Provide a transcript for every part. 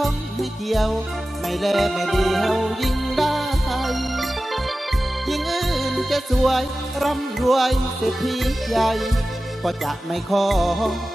พันไม่คงไม่เกี่ยว ไม่แลไม่เดียวยิ่งได้ยิ่งอื่นจะสวยร่ำรวยเศรษฐีใหญ่ก็จะไม่ขอ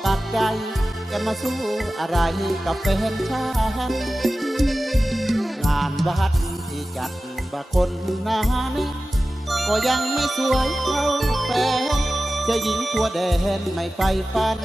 ตัดใจ จะมาสู้อะไรกับแฟนฉันงานวัดที่จัดว่าคนหนาแน่ก็ยังไม่สวยเท่าแฟนจะหญิงตัวแดนไม่ไปฟัน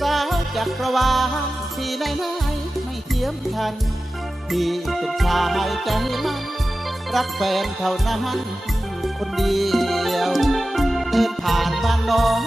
สาวจากประวานที่ไหนไหนไม่เทียมทันพี่เป็นชายใจมันรักแฟนเท่านั้นคนเดียว เดินผ่านบ้านน้อง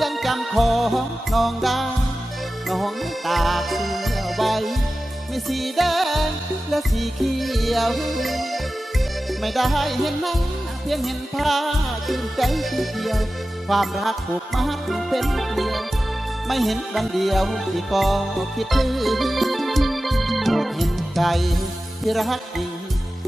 ยังจำของน้องได้ น้องตากเสื้อไว้มีสีแดงและสีเขียว ไม่ได้เห็นหน้าเพียงเห็นผ้าชื่นใจทีเดียว ความรักผูกมัดเป็นเกลียว ไม่เห็นวันเดียวที่ก็คิดถึงเห็นใจที่รักจริง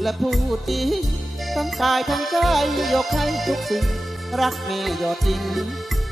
และพูดจริงทั้งกายทั้งใจยกให้ทุกสิ่ง รักแม่ยอดจริง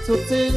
สุดซึ้ง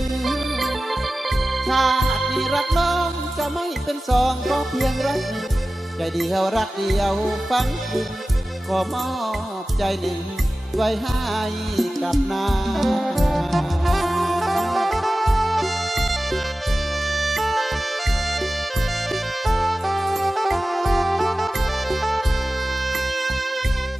ชาตินี้รักน้องจะไม่เป็นสองก็เพียงรักหนึ่งใจเดียวรักเดียวฟังถึงก็มอบใจหนึ่งไว้ให้กับนา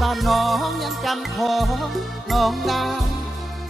บ้านน้องยังจำของน้องได้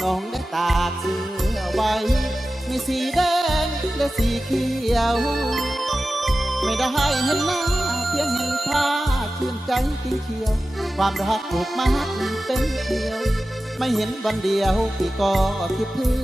น้องได้ตากเสื้อไว้ มีสีแดงและสีเขียว ไม่ได้เห็นหน้าเพียงเห็นผ้าชื่นใจจริงเชียว ความรักผูกมัดเป็นเกลียว ไม่เห็นวันเดียวพี่ก็คิดถึง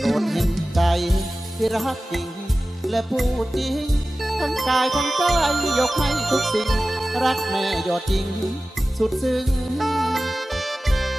โปรดเห็นใจที่รักจริง และพูดจริงทั้งกายทั้งใจยกให้ทุกสิ่ง รักแม่ยอดจริง สุดซึ้ง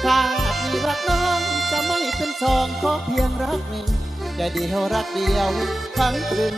ชาตินี้รักน้องจะไม่เป็นสองขอเพียงรักหนึ่งใจเดียวรักเดียวทั้งกลึง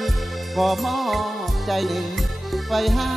ขอมอบใจหนึ่งไปให้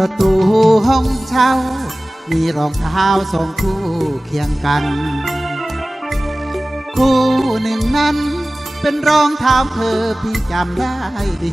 ระตูห้องเช่า มีรองเท้าสองคู่เคียงกัน คู่หนึ่งนั้นเป็นรองเท้าเธอพี่จำได้ดี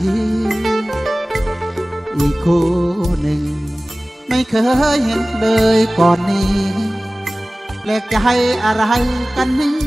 อีกคู่หนึ่ง ไม่เคยเห็นเลยก่อนนี้แปลกใจอะไรกันนี่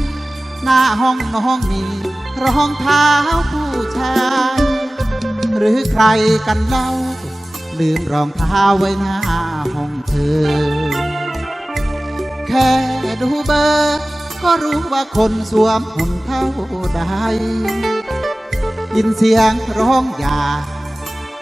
หน้าห้องน้องมีรองเท้าผู้ชาย หรือใครกันเล่า ลืมรองเท้าไว้หน้าห้องเธอ แค่ดูเบอร์ก็รู้ว่าคนสวมหุ่นเท่าใดยินเสียงร้องอย่า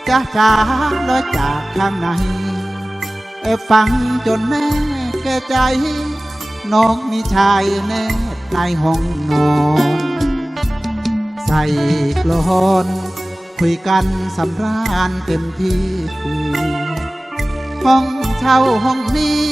จ้าจ้าลอยจากข้างในแอบฟังจนแม่แก่ใจน้องมีชายแนบในห้องนอน ใส่กลอน คุยกันสำราญเต็มที่ห้องเช่าห้องนี้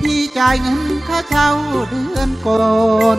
พี่จ่ายเงินค่าเช่าเดือนก่อน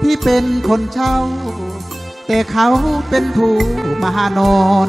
พี่เป็นคนเช่า แต่เขาเป็นผู้มานอน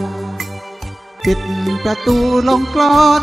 ปิดประตูลงกลอน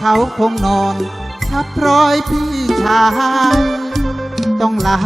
เขาคงนอนทับรอยพี่ชาย ต้องลา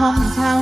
ห้องเช่า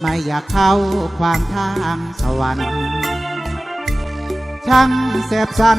ไม่อยากเข้าขวางทางสวรรค์ช่างแสบสัน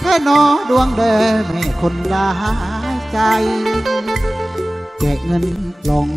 แค่นอดวงเดิมให้คนร้ายใจแจกเงินลง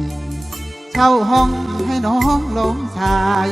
เช่าห้องให้น้องลงชาย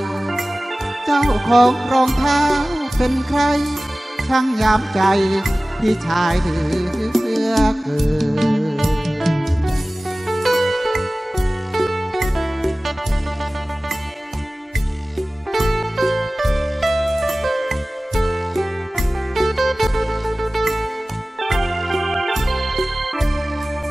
เจ้าของรองเท้าเป็นใคร ช่างยามใจพี่ชายเหลือเกิน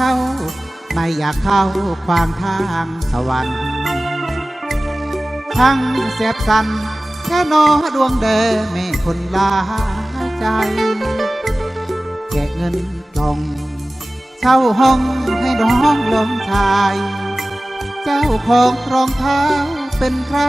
เช่าไม่อยากเข้าควางทางสวรรค์ทั้งเสียบสันแค่นอดวงแดไม่คนลาใจ แกะเงินกล่องเช่าห้องให้น้องลงชาย เจ้าของรองเท้าเป็นใคร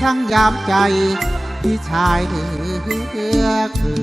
ช่างยามใจ พี่ชายเหลือเกิ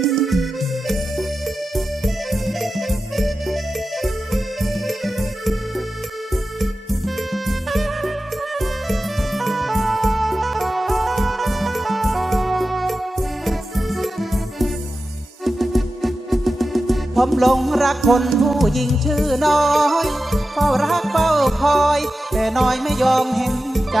รักคนผู้หญิงชื่อน้อยเฝ้ารักเฝ้าคอย แต่น้อยไม่ยอมเห็นใจ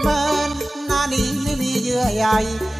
เหมือนหน้านี้ไม่มีเยื่อใย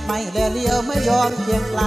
ไม่แลเลียวไม่ยอมเคียงไกล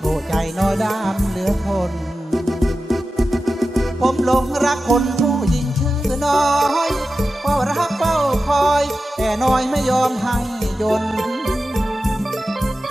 โง่ใจน้อยดำเหลือทนผมหลงรักคนผู้หญิงชื่อน้อยเฝ้ารักเฝ้าคอย แต่น้อยไม่ยอมให้ยน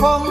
คง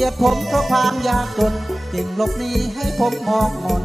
ลียดผมเพราะความยากจนจึงหลบหนีให้ผมมองมน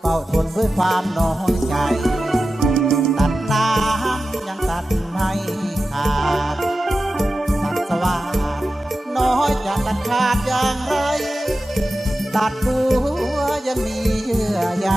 เฝ้าทนด้วยความน้อยใจ ตัดน้ำยังตัดไม่ขาด ตัดสว่างน้อยจะตัดขาดอย่างไร ตัดหัวยังมีเยื่อใย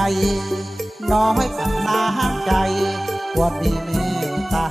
น้อยตัดน้ำใจควรมีเมตตา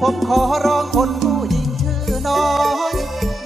ผมขอร้องคนผู้หญิงชื่อน้อย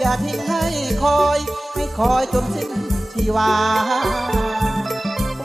อย่าทิ้งให้คอย ให้คอยจนสิ้นชีวา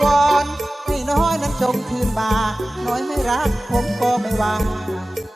วอนให้น้อยนั้นจงคืนมาน้อยไม่รักผมก็ไม่ว่า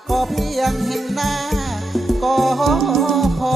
ขอเพียงเห็นหน้าก็พอ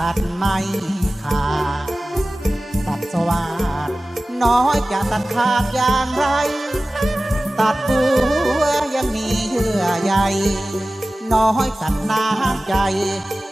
ตัดไม่ขาดตัดสวัสดน้อยจะตัดขาดอย่างไร ตัดบัวยังมีเยื่อใยน้อยสัตว์น้ำใจ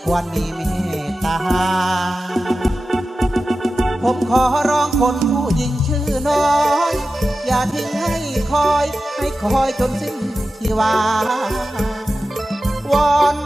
ควรมีเมตตาผมขอร้องคนผู้หญิงชื่อน้อย อย่าทิ้งให้คอย ให้คอยจนสิ้นชีวาวอน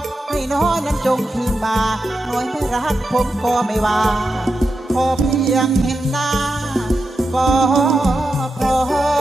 น้อยนั้นจงคืนมาน้อยไม่รักผมก็ไม่ว่า พอเพียงเห็นหน้า ก็พอ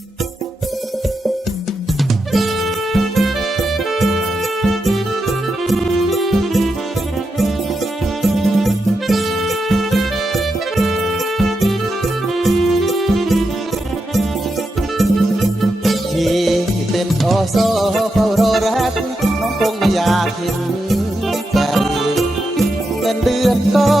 งิ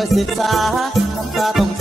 อยโดยศึกษาน้ำตาต้อง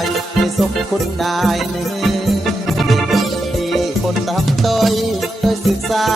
ายไม่สมคุณนายเนื้ที่คนทำต้อยเคยศึกษา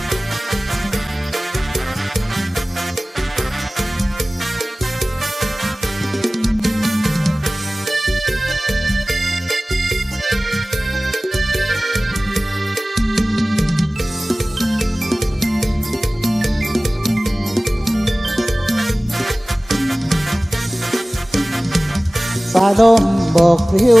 ลมโบกพริ้ว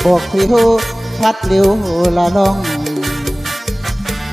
โบกพริ้วพัดเลี้ยวละล่อง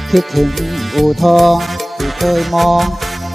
คิดถึงอู่ทองที่เคยมอง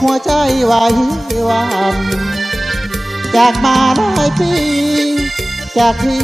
หัวใจไหวหวานจากมาได้ปีจากที่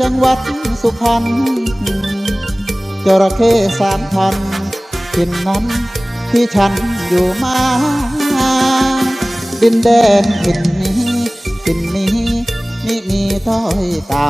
จังหวัดสุพรรณจระเข้สามพันทินนั้นที่ฉันอยู่มา ดินแดนถิ่นนี้ถิ่นนี้ ต้อยต่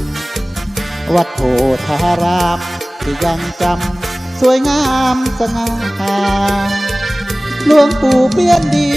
ำ วัดโพธารามที่ยังจำ สวยงามสง่าหลวงปู่เปี้ยนดี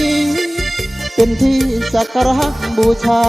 เป็นที่สักการะบูชา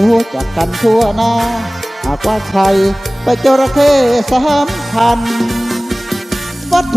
รู้จักกันทั่วหน้า หากว่าใครไปจระเข้สามพัน วัดโพ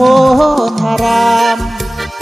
ธาราม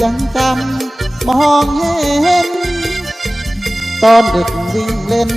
ยังจำมองเห็น ตอนเด็กวิ่งเล่น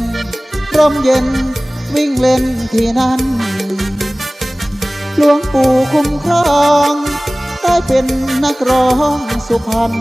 ร่มเย็นวิ่งเล่นที่นั่น หลวงปู่คุ้มครอง ได้เป็นนักร้องสุพรรณ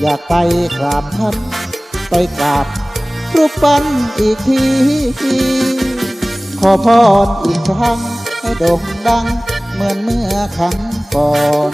อยากไปกราบท่าน ไปกราบรูปปั้นอีกที ขอพรอีกครั้งให้โด่งดังเหมือนเมื่อครั้งก่อน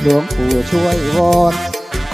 หลวงปู่ช่วยวอน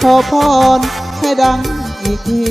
ขอพร ให้ดังอีกที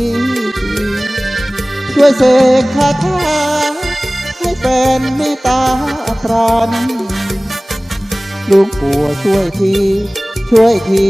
ช่วยเสกคาถาให้แฟนเมตตาปราณีลุงปู่ช่วยที ช่วยที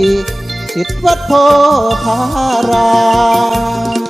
สิทธวัดโพธาราม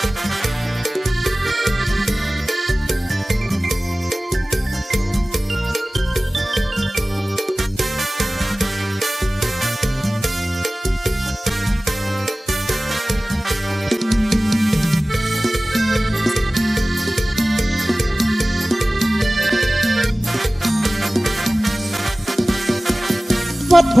วัดโพ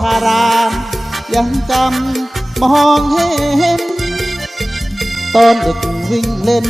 ธาราม ยังจำมองเห็น ตอนเด็กวิ่งเล่น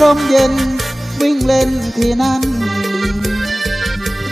ร่มเย็นวิ่งเล่นที่นั่น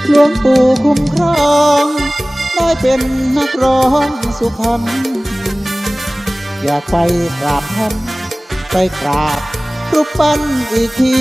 หลวงปู่คุ้มครอง ได้เป็นนักร้องสุพรรณอยากไปกราบท่านไปกราบรูปปั้นอีกที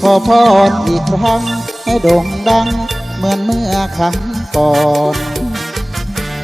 ขอพรอีกครั้งให้โด่งดัง เหมือนเมื่อครั้งก่อน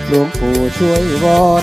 หลวงปู่ช่วยวอน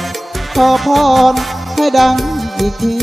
ขอพรให้ดังอีกที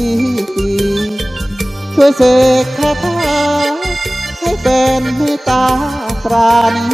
ช่วยเสกคาถาให้แฟนเมตตาปราณี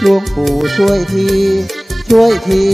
หลวงปู่ช่วยที ช่วยที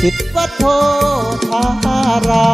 สิทธิวัดโพธารา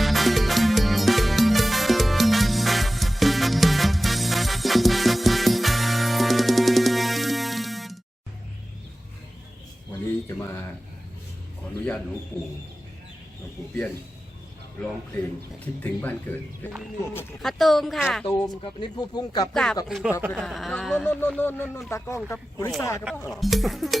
กับกับกับพุ่งกับเลยครับอ่าโน่นโน่นโน่นโน่นโน่นโน่นตากล้องครับคุณลิซ่าครับ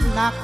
ำหนัก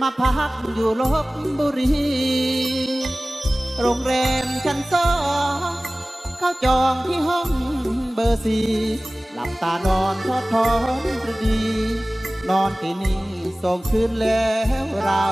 มาพักอยู่ลบบุรี โรงแรมชั้นสองเข้าจองที่ห้องเบอร์สี่หลับตานอนทอดท้อนประดี นอนที่นี่ส่งคืนแล้วเรา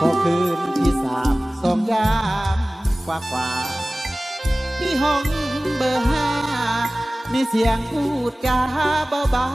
พอคืนที่สามสองยามกว่ากว่าที่ห้องเบอร์ห้า มีเสียงพูดจาเบา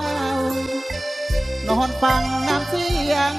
ๆ นอนฟังน้ำเสียง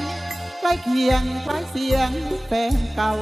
ใกล้เคียงคล้ายเสียงแฟนเก่า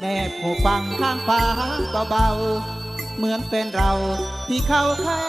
แนบหูฟังข้างฟ้าเบาๆ เหมือนเป็นเราที่เข้าฆ่า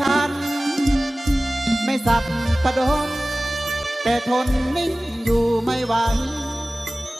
ฉัน ไม่สับประดนแต่ทนนิ่งอยู่ไม่ไหว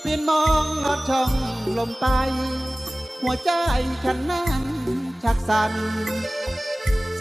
เปลี่ยนมองลอดช่องลมไป หัวใจฉันนั้นชักสัน่น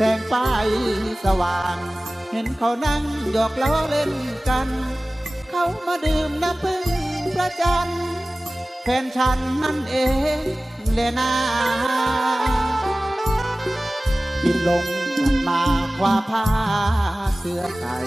แสงไฟสว่าง เห็นเขานั่งหยอกล้อเล่นกัน เขามาดื่มน้ำพึ่งประจันแฟนฉันนั่นเองเลนามีบินลงกลับมาคว้าผ้าเสื้อใส่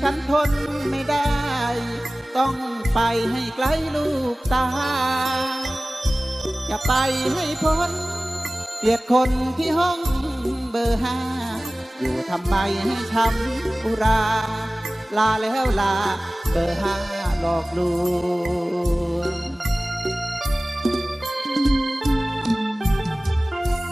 ฉันทนไม่ได้ ต้องไปให้ไกลลูกตา จะไปให้พ้นเกลียดคนที่ห้องเบอร์ห้า อยู่ทำไมให้ช้ำอุรา ลาแล้วลา เบอร์ห้าหลอกลวง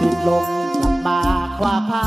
บินลงกลับมาคว้าผ้า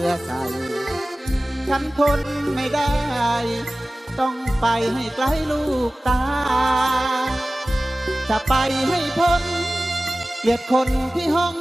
สื้อใส่ ฉันทนไม่ได้ ต้องไปให้ไกลลูกตา จะไปให้พ้นเกลียดคนที่ห้อง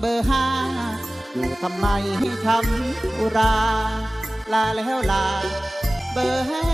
เบอร์ห้าอยู่ทำไมให้ทำอุรา ลาแล้วลา เบอร์ห้า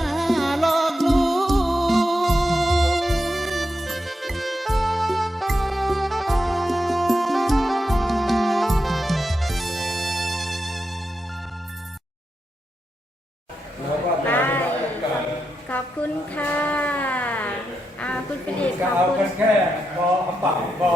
ก็เอาคุณกันแค่พอหำปากพอ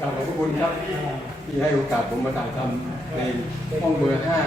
กราบขอบคุณครับที่ให้โอกาสผมมาถ่ายทำในห้องเบอร์ห้า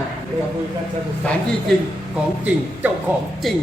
จะคุยกันสนุกสถานที่จริงของจริงเจ้าของจริง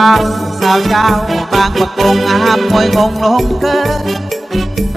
ฟ้าสาวเจ้าบางประกงอามมวยงงลงเกิน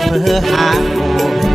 เพื่อหาโอ้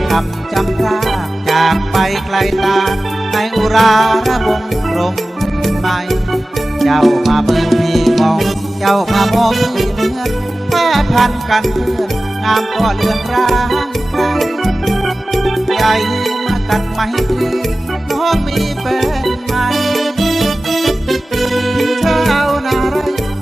คำจำพรากจากไปไกลตา ในอุราระบงรมไม่เจ้ามาเมืองพี่มอง เจ้ามามองพี่เมือนแม่พันกันเพื่อนงามก็เลือนร้างไกลใหญ่มาตัดไม้ตรีน้องมีแฟน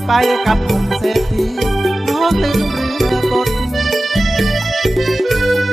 ไปกับหนุ่มเศรษฐีน้องลืมเรือกด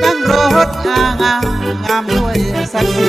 นั่งรถอางามงามด้วยสักสี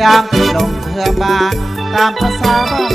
ยามที่ลงเรือบานตามภาษาบ้าน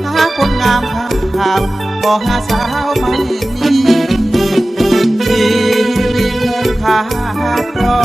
เราหาคนงามทำข่าวบอกหาสาวไม่มีชีวิตแค่ขาดรอ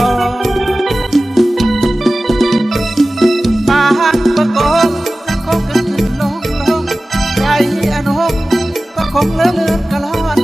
งเลื่อนเลือนกะลอน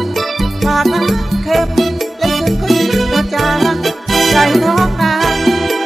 ปากน้ำเค็มเล่นขึ้นก็จืดก็จางใจน้องนาง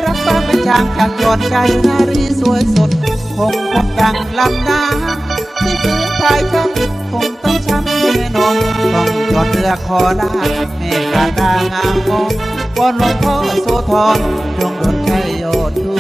รับฟังเป็นจางจากหยอดใจนารีสวยสดคงพบดังลำน้ำที่ฝืนพายช้ำคงต้องช้ำแน่นอนต้องจอดเรือคอลากเมฆาดางามมองวอนหลวงพ่อโสธรจงดลใจโยดทู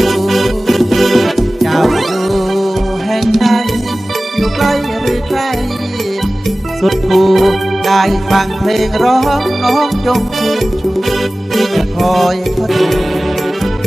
เจ้าอยู่แห่งไหนอยู่ใกล้หรือไกล สุดกูได้ฟังเพลงร้องน้องจงชื่นชูที่จะคอยพระดู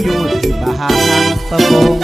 อยู่ที่บางประกง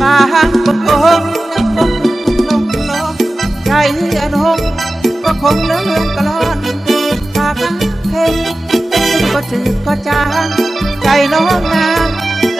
บางประกงน้ำตกลงลงใจอนงก็คงเลื่อนกลอนปากเค็มก็จืดก็จางใจน้องงาม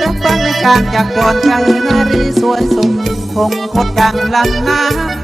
รับฟังในจางจากก่อนใจนารีสวยสุดคงคดดังลำน้ำ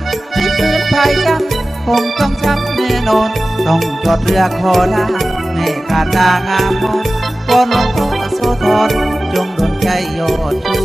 ที่พื้นภายช้ำคงต้องช้ำแน่นอน ต้องจอดเรือคอลาแม่ขาดดางามมอนก่อนลงพ่อโสธรจงดลใจโยดชู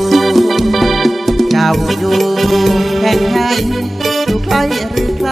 เจ้าอยู่แห่งไหนอยู่ใกล้หรือไกล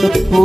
สุดผู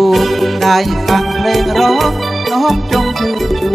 ได้ฟังเพลงร้องน้องจงชื่นชู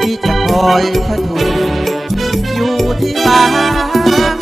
ที่จะคอยพระทูอยู่ที่บ้าง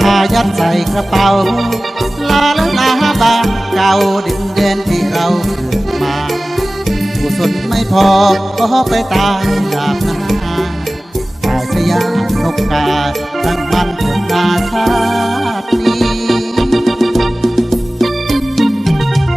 ผ้ายัดใส่กระเป๋า ลาแล้วนาบ้านเก่าดินแดนที่เราเกิดมากุศลไม่พอก็ไปตายดาบหน้าตายสยามนกกาตั้งมันเกิดนาชาตินี้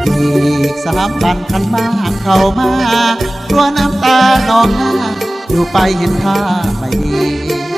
อีกสามวันคันมาเข้ามาตัวน้ำตานองหน้าอยู่ไปเห็นท่าไม่ดี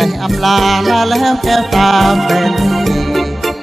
ใจอำลาลาแล้วแก้วตาแฟนพี่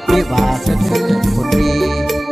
พี่ว่าเสื้อเสื้อคนดี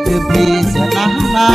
ลืมพี่เสือน้ำนา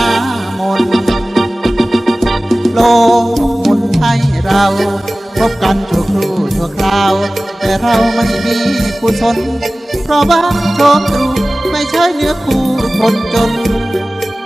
มนต์โลกมุนให้เรา พบกันชั่วครู่ชั่วคราว แต่เราไม่มีกุศลเพราะว่าโชมตรูไม่ใช่เนื้อคู่คนจน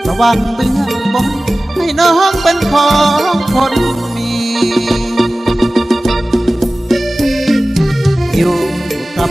สวรรค์เบื้องบนให้น้องเป็นของคนมี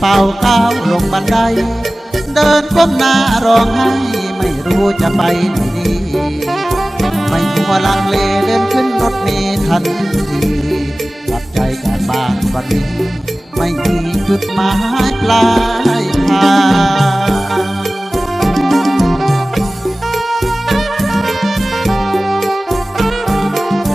เป่าก้าวลงบันได เดินก้มหน้าร้องไห้ ไม่รู้จะไปไหนดี ไม่หัวลังเลเดินขึ้นรถเมล์ทันทีกลับใจจากบ้านวันนี้ ไม่มีจุดหมายปลายทาง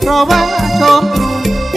เพราะว่าโชมตรู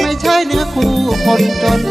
ไม่ใช่เนื้อคู่คนจน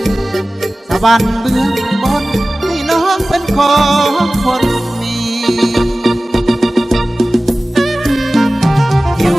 สวรรค์เบื้องบนให้น้องเป็นของคนมีอยู่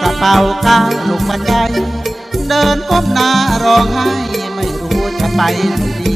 กระเป๋าก้าวลงบันไดเดินก้มหน้าร้องไห้ไม่รู้จะไปไหนดี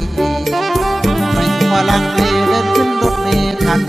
ไม่หัวลังเลเดินขึ้นรถเมล์ทัน